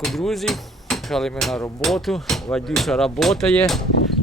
ранку, друзі. Їхали ми на роботу. Вадюша працює,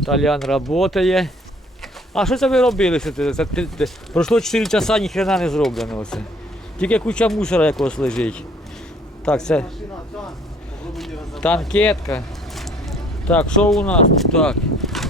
Талян працює. А що це ви робили? Пройшло 4 часа, ніхрена не зроблено. Оце. Тільки куча мусора якогось лежить. Так, це танкетка. Так, що у нас? Так,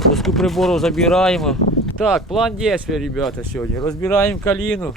доску прибору забираємо. Так, план дій, ребята, сьогодні. Розбираємо каліну.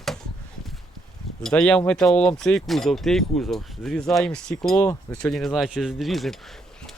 Здаємо металолом цей кузов, той кузов. Зрізаємо стекло. Ну, сьогодні не знаю, чи зрізаємо.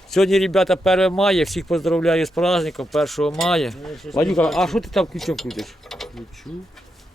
Сьогодні, ребята, 1 мая. Всіх поздравляю з праздником, 1 мая. Вадюка, а що ти там ключом крутиш? Ключу.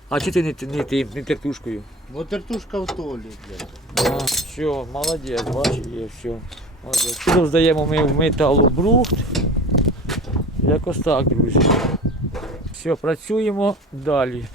А чи ти не, не, тим, не тертушкою? Бо тертушка в толі, блядь. А, все, молодець, бачиш, є, все. Молодець. Кузов здаємо ми в металобрухт. Якось так, друзі. Все, працюємо далі.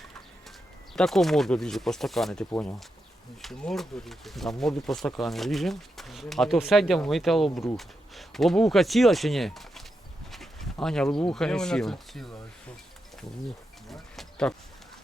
Таку морду ріже по стакани, ти поняв? Ще морду різати. На морду по стакани ріжемо. А то все йде в металобрухт. Лобовуха ціла чи ні? Аня, лобовуха не ціла. ціла?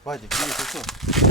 Вадик, що?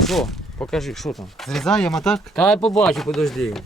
Що? Покажи, що там. Зрізаємо так? Та я побачу, подожди.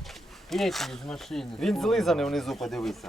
Він злизаний внизу, подивися.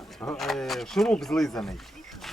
Е, Шуруп злизаний.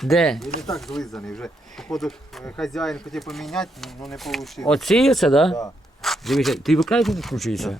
Де? Він і так злизаний. Вже, походу, е, хазяїн хотів поміняти, ну не вийшло. Оці оце, да? Да. Дивіться, ти викликаєш не відкручується?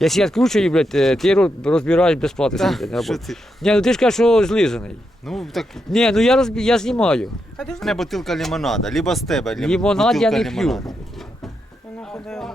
Якщо я відкручую, блядь, е, ти розбираєш безплатно. Та, собі на що ти? Ні, ну ти ж кажеш, що злизаний. Ну так, Ні, ну я розбі... я знімаю. мене бутилка лимонада, либо з тебе. либо Лимонад я бутилка не п'ю.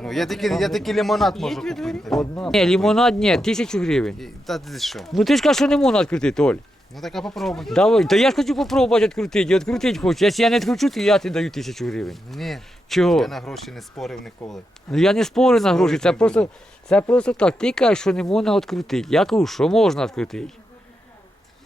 Ну, я такий, я такий лимонад можу купити. Одна. Ні, лимонад ні, тисячу гривень. І- Та ти що? Ну ти ж кажеш, що не можна відкрутити, Оль. Ну так а попробуй. Давай, та я ж хочу попробувати відкрутити, відкрутити хочу. Якщо я не відкручу, то я тобі даю тисячу гривень. Ні, Чого? я на гроші не спорив ніколи. Ну я не спорю на гроші, це просто, це просто так. Ти кажеш, що не можна відкрутити. Я кажу, що можна відкрутити.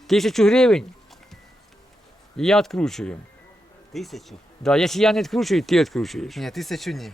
Тисячу гривень я відкручую. Тисячу? Да, якщо я не відкручую, ти відкручуєш. Ні, тисячу ні.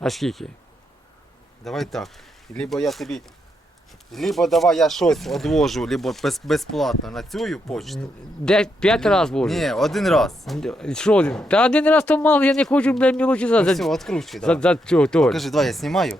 А скільки? Давай так. Либо я тобі. Либо давай я щось одвожу, либо без, безплатно на цю почту. Де п'ять разів може? Ні, один раз. Що? Та один раз то мало, я не хочу, блядь, мілочі за, за, все, за, давай. за цього, Толь. Покажи, давай я знімаю.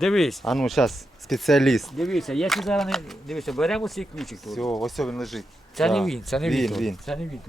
Дивись. А ну, зараз, спеціаліст. Дивися, я ще зараз не. Дивися, беремо цей ключик Все, ось він лежить. Це не він, це не Він, він. Він. Це не він.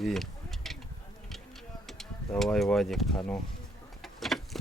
Він. Давай, Вадик, а ну.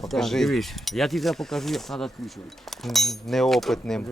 Так, Покажи дивись. Я зараз покажу, як треба відкручувати. неопитним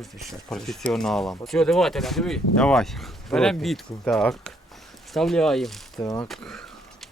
професіоналам. Все, давайте, диви. Давай. Беремо бітку, Так, вставляємо. так.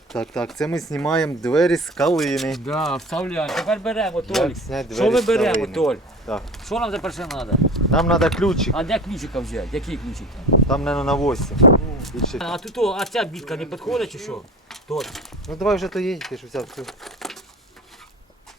Так, так, це ми знімаємо двері з калини. Да, вставляємо. Тепер беремо, Як Толь. зняти Що двері ми з беремо, калини? Толь? Так. Що нам тепер ще треба? Нам треба ключик, А де ключика взяти? Який ключик там? там, мабуть, на 8. Більше. А тут, о, а ця бітка не підходить чи що? Толь. Ну давай вже то їдь, ти ж взяв цю.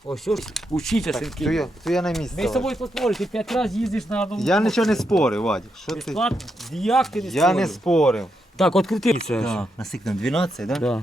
Ось, ось, учіться, синки. то я, то я на місці. Ми з тобою поспорили, ти п'ять разів їздиш на одному. Я нічого не спорив, Вадик. Що ти? Безплатно? Як ти не Я не спорив? спорив. Так, от крути це. Так, насикнув 12, да? Да.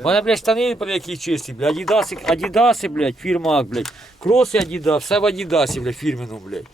У мене, блядь, штани, блядь, які чисті, блядь, адідаси, адідаси, блядь, фірма, блядь, кроси адідас, все в адідасі, блядь, фірмену, блядь.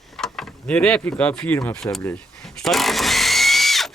Не репліка, а фірма все, блядь. Штан...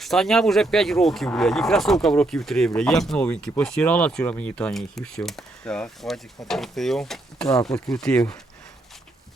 Штаням уже 5 років, блядь, і кросовкам років 3, блядь, як новенькі. Постирала вчора мені Таня їх і все. Так, Вадик відкрутив. Так, от крутив.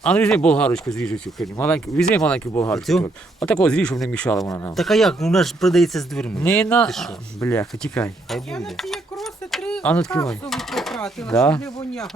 А ну візьми болгарочку зріжу цю херню. Маленьку, візьми маленьку болгарочку. Оцю? Отакого зріж, не мішала вона нам. Так а як? Вона ж продається з дверми. Не на... Ти що? Бляха, тікай. Хай Я на буде. ці кроси три А ну, відкривай. капсули потратила, Да? щоб не воняли.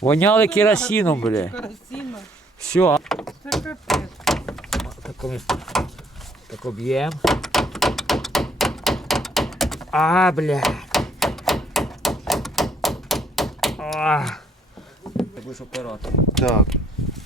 Воняли керосином, бля. Керосином. Все, а Це капець. так, так об'єм. А, бля. А. Ти будеш оператор. Так,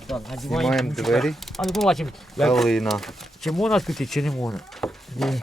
Так, надіваємо. знімаємо двері. А ну побачимо, як, Калина. чи можна відкрити, чи не можна. Ні.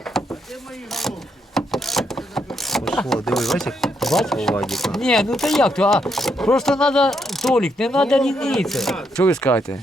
Пошло, диви, бачиш? Бачиш? У Ні, ну то як то, а просто треба, Толік, не треба лінитися. Що ви скажете?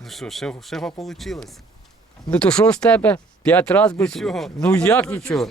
Ну що, шеф, шефа вийшло? Ну то що з тебе? П'ять разів би... Нічого. Ну як нічого?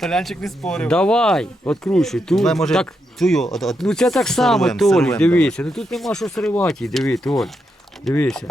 Толянчик не спорив. Давай, відкручуй. Тут, Давай, може, так, цю от, от, ну це так само, сорвем, сорвем, дивися. Ну тут нема що сривати, її, диви, Толь. Дивися.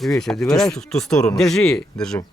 Дивися, давай. дивиш? Ту, сторону. Держи. Держу.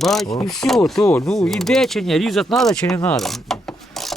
Бач, і все, Толь. Ну іде чи ні, різати треба чи не треба?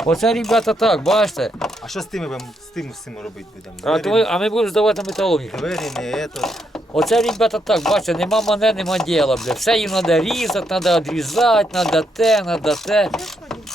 Оце, ребята, так, бачите. А що з тими будемо з тим всім робити будемо? А, то, а ми будемо здавати на. Двері не ето. Оце, ребята, так, бачите, нема мене, нема діла, бля. Все їм треба різати, треба відрізати, треба те, треба те.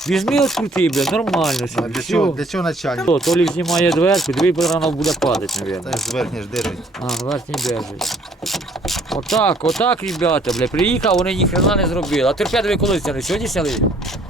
Візьми от крути, бля, нормально А собі. для чого, для чого начальник? О, Толік знімає дверку, диви, бо рано буде падати, мабуть. Та ж зверхня ж держить. А, верхній держить. Отак, отак, ребята, бля, приїхав, вони ніхрена не зробили. А торпеду ви коли зняли? Сьогодні зняли?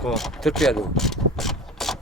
Ко. Торпеду.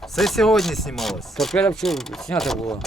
Це сьогодні знімалось. Торпеда вчора знята була.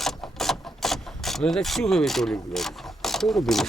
Ну не чули ви Толік, блядь. Що ви робили?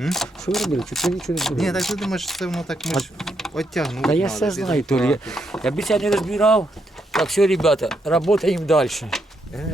М? Що ви робили? Чого нічого не було? Ні, так ти думаєш, це воно так ми ж оттягнули. Та я надо, все ти знаю, так Толі. Я б це не розбирав. Так, все, ребята, работаємо далі.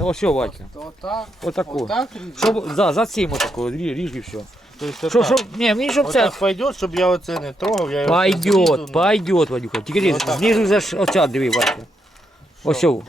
Ось що, Ватя. То отак, Отако. отак різати? Щоб, за, за цим отако, ріж, ріж і все. Тобто Що, що, ні, мені щоб це... Отак пойдет, щоб я оце не трогав, я його Пойдет, зрізу, пойдет, Вадюха. Тільки знизу за оця, диви, Ватя. Ось що.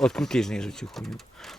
Открути знизу цю хуйню.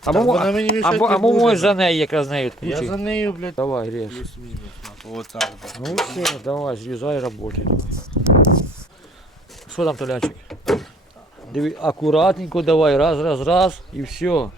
Або, мо- вона мені мішати або, не або буде. можеш за неї якраз нею Я відключи. за нею, блядь, Давай, ріж. плюс-мінус. нахуй. Отак. Ну все, давай, зрізай, работай. Давай. Що там, Толячик? Диви, акуратненько давай, раз, раз, раз і все.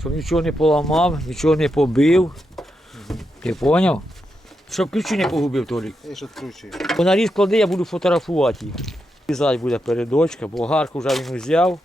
Щоб нічого не поламав, нічого не побив. Ти поняв? Щоб ключі не погубив, Толік. Я ж відкручую. По наріз клади, я буду фотографувати їх. Різати буде передочка, болгарку вже він взяв.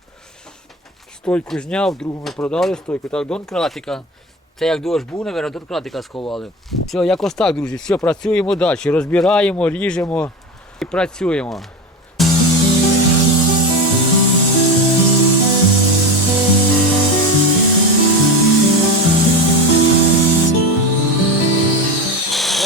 Стойку зняв, другу ми продали стойку. Так, дон кратика. Це як дощ був, наверное, дон кратика сховали. Все, якось так, друзі. Все, працюємо далі. Розбираємо, ріжемо і працюємо.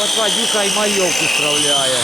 От Вадюка і майовку справляє.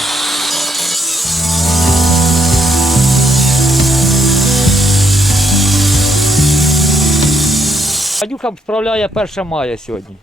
Вадюка справляє 1 мая сьогодні.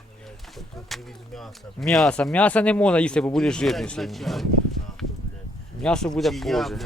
М'ясо. М'ясо. Не можна їсти, бо буде жирний сьогодні. М'ясо буде позже.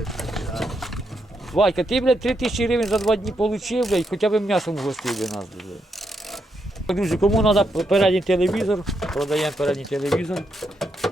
Вадька, ти, блядь, 3 тисячі гривень за два дні отримав, блядь, хоча б м'ясом гостив для нас. Блядь. Друзі, кому треба передній телевізор, продаємо передній телевізор.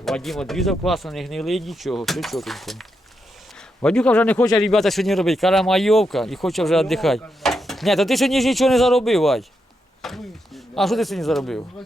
Вадим відрізав класно, не гнилий, нічого, все чотенько. Вадюка вже не хоче, ребята, сьогодні робити. Карамайовка і хоче вже віддихати. Ні, то ти сьогодні ж нічого не заробив, Вадь. А що ти сьогодні заробив? 8.30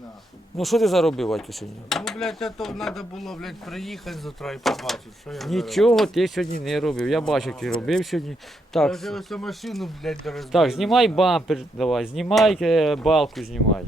нахуй. Ну що ти заробив, Вадька, сьогодні? Ну, блядь, а то треба було, блядь, приїхати з утра і побачити, що я заробив. Нічого ти сьогодні не робив. Я бачу, як ти робив сьогодні. Я Так, вже ось машину, блядь, дорозбив. так, знімай бампер, давай, знімай е, балку, знімай.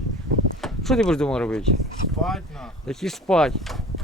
Що ти будеш дома робити? Спать, нахуй, Які спать,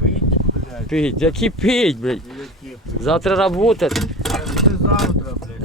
пить, блядь. пить, які пить, блядь. Які, Завтра работать. Це завтра, блядь.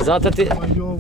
Завтра ти,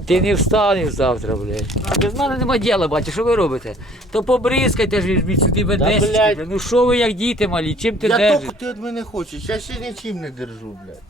ти не встанеш завтра, блядь. Без мене нема діла, бачиш, що ви робите? То побризкайте ж візьміть сюди ведешечки, блядь. блядь. Ну що ви як діти малі, чим ти Я держиш? тільки ти від мене хочеш, я ще нічим не держу, блядь.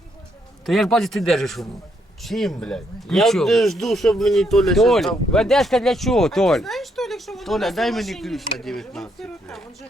То я ж бачу, ти держиш воно. Чим, блядь? Нічого. Я жду, щоб мені Толя Толь, дав. ведешка для чого, Толь? Знаєш, Толік, що воно Толя, на дай мені ключ на 19, Ну, сирота, він же-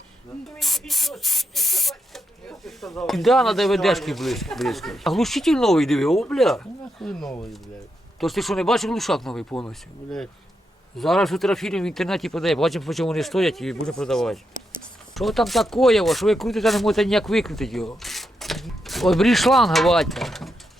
Да, надо ведешки близько, близько. А глушитель новий диви, о, бля. Ну, Нахуй новий, блядь. Тож ти що не бачив глушак новий повністю? Блядь. Зараз фотографіруємо в інтернеті подає, бачимо, по чому вони стоять і будемо продавати. Що там таке, що ви крутите, не можете ніяк викрутити його. От шланга, Ватя.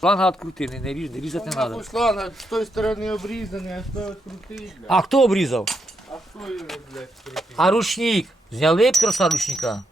Шланга відкрути, не, не ріж, не різати не треба. Нахуй шланг з тої сторони обрізаний, а з тої крутий, блядь. А хто обрізав? А хто його, блядь, крутий? А ручник. Зняли б троса ручника.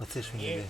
Оце ж мені.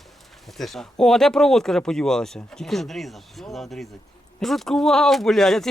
Оце ж. О, а де проводка вже подівалася? Тільки Одрізав, сказав одрізати. Жуткував, блядь,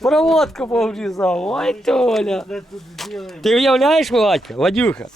проводку пообрізав. Ой, Толя. Ти уявляєш, Вадька, Вадюха?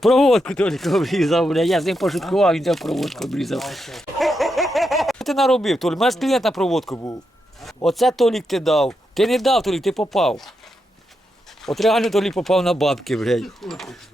Проводку тільки обрізав, бля. Я з ним пошуткував, він там проводку обрізав. Що ти наробив, Толік? У мене ж клієнт на проводку був. Оце Толік ти дав. Ти не дав, Толік, ти попав. От реально Толік попав на бабки, блядь.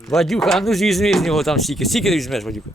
Вадюха, а ну ж візьми з нього там стільки. Скільки ти візьмеш, Вадюха?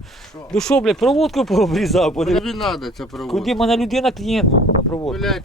Ну що, блядь, проводку пообрізав, подиви. Тобі треба це проводити. Куди мене людина клієнт був на проводку? Блядь,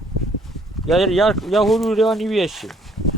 Я, я, я говорю реальні вещи.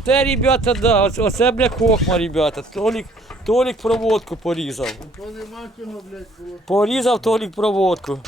Це, ребята, да, оце, оце бля, хохма, ребята. Толік, Толік проводку порізав. то нема чого, блядь, було. Порізав Толік проводку.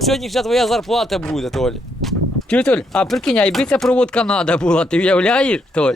Сьогодні вже твоя зарплата буде, Толі. Чуй, Толь, а прикинь, а якби ця проводка треба була, ти уявляєш, Толь?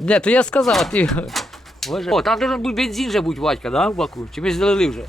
Не, то я сказав, а ти. О, там должен бути бензин вже будь Вадька, да, в баку? Чи ми залили вже?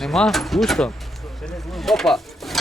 Нема? Пусто? Опа.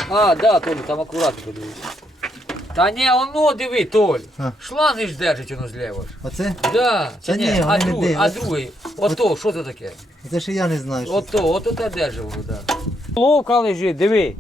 А, да, Толі, там акуратно подивись. Та ні, воно диви, Толь. А. Шланги ж держить воно зліва ж. Оце? Да, Та чи ні, а, вони не другий, а дивляться. другий. Ото, що це таке? Це ж я не знаю. Що. Ото, ото те держав, да. Ловка лежить, диви.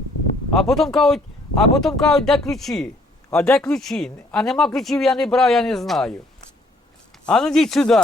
А потім кажуть, а потім кажуть, де ключі? А де ключі? А нема ключів, я не брав, я не знаю. А ну йдіть сюди.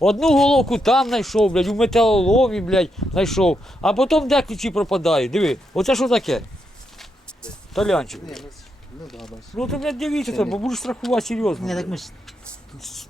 Одну головку там знайшов, блядь, у металоломі, блядь, знайшов. А потім де ключі пропадають? Диви, оце що таке? Толянчик. Ні, ну, ну да. Ну ти, блядь, дивіться, це, бо будеш страхувати серйозно. Ні, так ми ж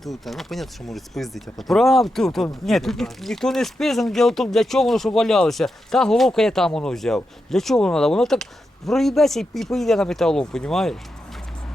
тут, а, ну понятно, що можуть спиздити, а потім. Прав, тут, тут, ні, тут ні- ніхто не списаний, діло в тому, для чого воно щоб валялося. Та головка я там воно взяв. Для чого воно треба? Воно так проїбеться і, і поїде на металолом, розумієш?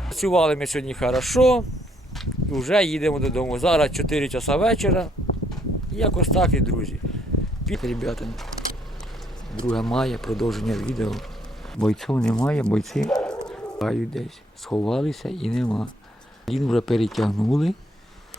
Працювали ми сьогодні хорошо, вже їдемо додому. Зараз 4 часа вечора. І Якось так і друзі. Ребята, 2 мая, продовження відео. Бойців немає, бойці шукають десь. Сховалися і нема. Він вже перетягнули.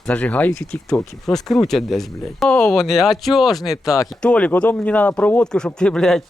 Зажигають у тіктокі. Розкрутять десь, блядь. О, вони, а чого ж не так? Толік, ото мені треба проводку, щоб ти, блядь,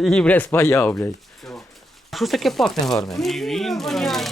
її, блядь, спаяв, блядь. Що ж таке пахне гарне?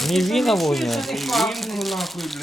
Ні віна воняє.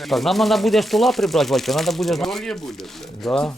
Так, нам треба буде стола прибрати, Валька, треба буде. Олє буде, блядь. Да.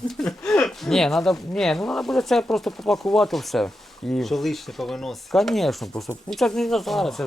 Ні, надо, ні, ну треба буде це просто попакувати все. І, Що лишнє повиносити. звісно, просто. Ну це ж не на зараз, це,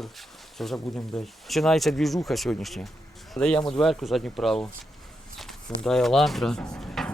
це вже будемо блядь. Починається двіжуха сьогоднішня. Даємо дверку задню праву. Hyundai Elantra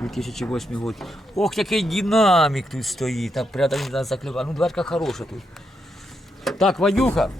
2008 год. Ох, який динамік тут стоїть. Там прямо не заклювати. Ну, дверка хороша тут. Так, Вадюха.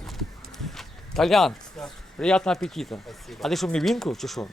Толян, приятного аппетита. А ти що, мівінку чи що?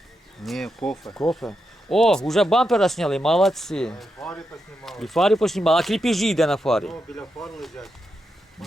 Ні, кофе. Кофе. О, уже бампера сняли, молодці. Фари поснімали. І фари поснімали, а кріпежі йде на фарі. О, біля фар лежать.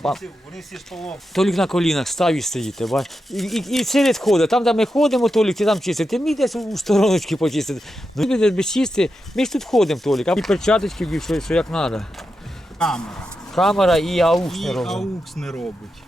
Вони всі, вони всі ж полом. Толік на колінах став і стоїть, бач. І, і, і серед ходить, там, де ми ходимо, Толік, ти там чистиш, ти мій десь у стороночки почистити. Ну, ти десь сісти, ми ж тут ходимо, Толік, а і перчаточки, бів, що, що як треба. Камера. Камера і аукс І не робимо. аукс не робить.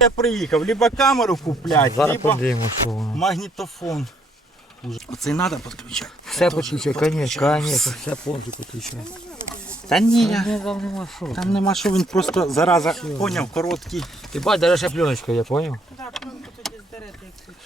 Я приїхав, либо камеру купляти, Зараз либо подивимо, що воно. магнітофон. Оце треба підключати. Все підключає, звісно, звісно, все повністю підключає. Та ні, я. Ні, там нема що. Там нема що, він просто зараза поняв, короткий. Ти бач, даже ще пленочка, я це.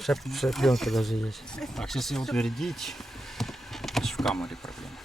Ще, ще пленка даже є. Так, зараз його утвердіть. Аж в камері проблема.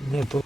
Ні, то...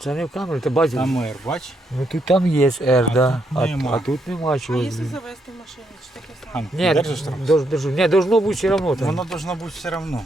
Це не в камері, ти бачиш? Там R, бач? Ну тут там є R, А да. тут А, нема. а тут нема А якщо завести машину, чи таке А, саме? Ні, держиш там? дож, держу. Ні, должно бути все одно. Воно должно бути все одно.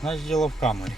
Значить діло в камері.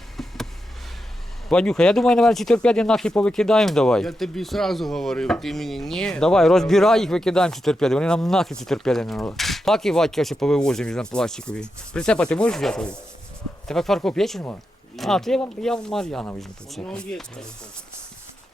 Вадюха, я думаю, наверное, ці торпеди нахи повикидаємо давай. Я тобі сразу говорив, ти мені ні. Давай, розбирай їх, викидаємо ці торпеди. Вони нам нахи ці торпеди не треба. Так і Вадька все повивозимо із нам пластикові. Прицепа ти можеш взяти? Тебе фаркоп є чи нема? А, то я вам, я вам Мар'яна візьму прицепа. Ну, є.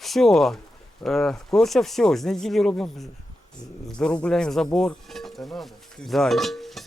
Все. Е, коротше, все, з неділі робимо, з- доробляємо забор. Та надо. Да.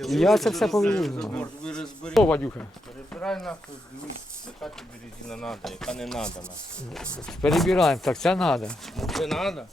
І я це все. Ви розберіть. Що, Вадюха? Перебирай нахуй, дивись, яка тобі резина надо, яка не надо нахуй. Перебираємо. Так, це треба. Ну це надо?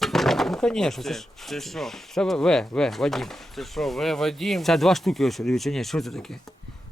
Ну, звісно, це Це, ж це що? це В, В, Вадим. Це що, ви Вадим? Це два штуки ось, дивіться, ні, що це таке?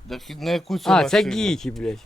Да хід- на яку це А, машину? це гійки, блядь.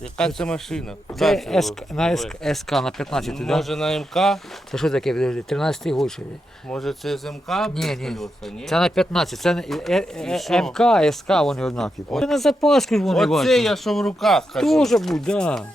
Яка це машина? Куди Це? СК, на СК, СК на 15, Ну, да? Може на МК? Це що таке, подожди, 13 год ще, блядь. Може це з МК? Ні, ні. колеса, ні? Це на 15, це на- е, е, І що? МК, СК, вони однакові. Це на запаску вони Оце бачать. я що в руках кажу. Тоже будь, да.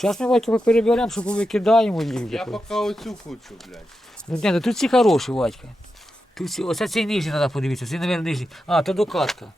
Зараз ми Вадька переберемо, щоб викидаємо їх. Я поки оцю кучу, блядь. Ну, ні, ну тут ці хороші, Вадька. Тут ці, оце цей нижній треба подивитися, цей, мабуть, нижній. А, то докатка.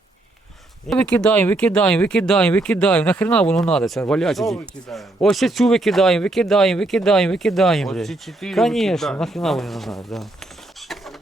Викидаємо, викидаємо, викидаємо, викидаємо. Нахрена воно треба, це валяється. Що викидаємо? Ось цю викидаємо, викидаємо, викидаємо, викидаємо. Оці блядь. чотири Конечно, викидаємо. нахрена не надо, да.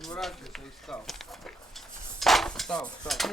Розворачуйся і став. Став, став.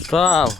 Став.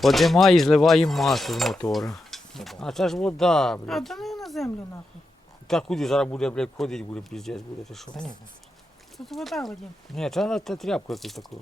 Подимай і зливай масло з мотора. А це ж вода, А, блядь. да ну на землю нахуй. Та куди зараз буде, блядь, ходити буде, піздець буде, ти що? Тут вода, Вадим. Ні, це на те тряпку якусь таку.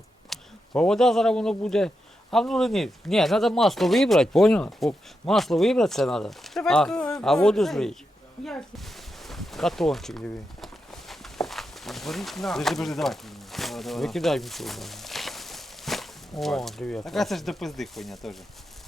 Бо вода зараз воно буде. А ну лини. Ні, треба масло вибрати, поняв? По- Масло вибрати це треба. А, а воду злить. Як? Катончик диви. Подожди, подожди, давай. Давай, давай. Викидай мені. О, диви. Так а це ж до пизди хуйня теж.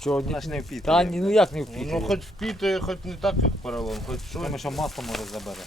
Чого? Вона ж не впітує. Та ні, ну як не Ну впіти? хоч впітує, хоч не так, як поролон, хоч що. Тому що масло може забере.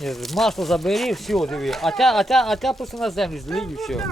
Ні, масло забери, все, диви. А тя, а тя, а тя просто на землю злий і все.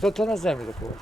То, то на землю такого.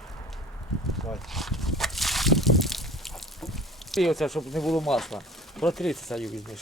І оце, щоб не було масла. Протри це саю візьмеш.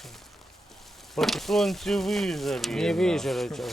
Сонце вижарі. Не вижере цього.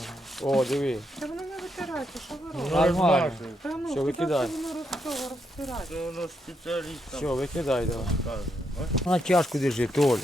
О, диви. Та воно не витирається, що ви Ну, робите? Нормально. Та ну, Все, викидай. це воно роз- цього розтирається? Це воно спеціалістам Все, викидай давай. каже. Бачиш? На тяжку держи, Толь.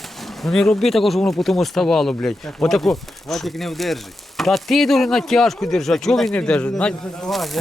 Ну не роби такого, щоб воно потім оставало, блядь. Отако. Вадик не вдержить. Та ти дуже на тяжку держати, чого він не держить? На...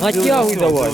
Натягуй давай.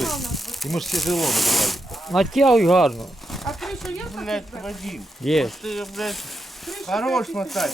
Йому ж тяжело буде. Натягуй гарно. А кришу є Блядь, так? Вадим, Є. ти, блядь, хорош мотати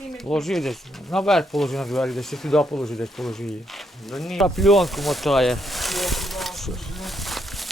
її. Положи десь. Наверх положи на двері, десь і туди положи, десь положи її. Да ні. Та пленку мотає. Що ж.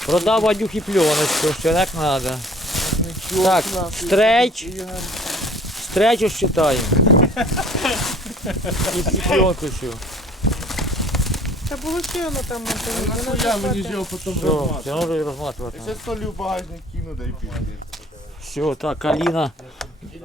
Продав Вадюхі пленочку, ще так треба. Так, стрейч. Ось считаємо. І, і пленку всю. Та було ще воно там Антоні, воно Нахуя ж мені його потім Все, це можна і розматувати. Я солю в багажник кину, дай пізді. Все, так, каліна.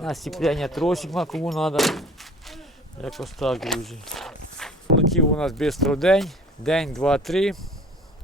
На стекляння тросик, кому треба. Якось так, друзі. Летів у нас бистро день. День, два, три.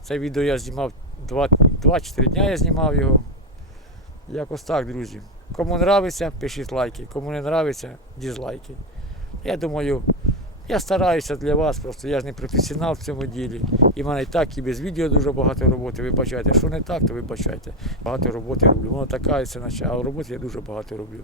Це відео я знімав 2-4 дня я знімав його. Якось так, друзі. Кому подобається, пишіть лайки. Кому не подобається, дізлайки. Я думаю, я стараюся для вас, просто я ж не професіонал в цьому ділі. І в мене і так, і без відео дуже багато роботи. Вибачайте, що не так, то вибачайте. Багато роботи роблю. Воно така це наче, а роботи я дуже багато роблю.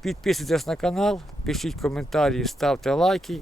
Підписуйтесь на канал, пишіть коментарі, ставте лайки.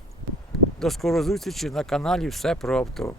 До скорої зустрічі на каналі Все про авто.